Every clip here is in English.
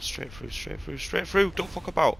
Straight through, straight through, straight through. Don't fuck about.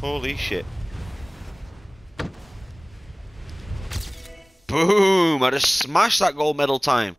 Holy shit. Boom! I just smashed that gold medal time.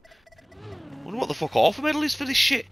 wonder what the fuck author medal is for this shit.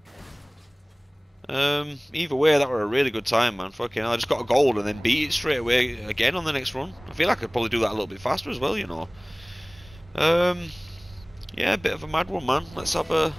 Um, either way, that were a really good time, man. Fucking hell, I just got a gold and then beat it straight away again on the next run. I feel like I could probably do that a little bit faster as well, you know. Um, yeah, a bit of a mad one, man. Let's have a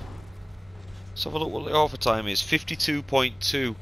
let's have a look what the author time is. Fifty-two point two.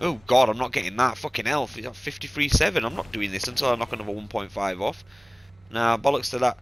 Oh god, I'm not getting that. Fucking hell, 53.7. I'm not doing this until I knock another 1.5 off. Nah, bollocks to that.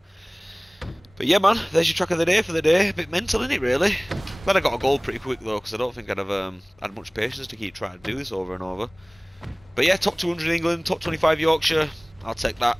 But yeah, man, there's your track of the day for the day. A bit mental, isn't it, really? Glad I got a goal pretty quick, though, because I don't think I'd have um, had much patience to keep trying to do this over and over. But yeah, top 200 England, top 25 Yorkshire. I'll take that.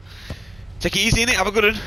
Take it easy, innit? Have a good one.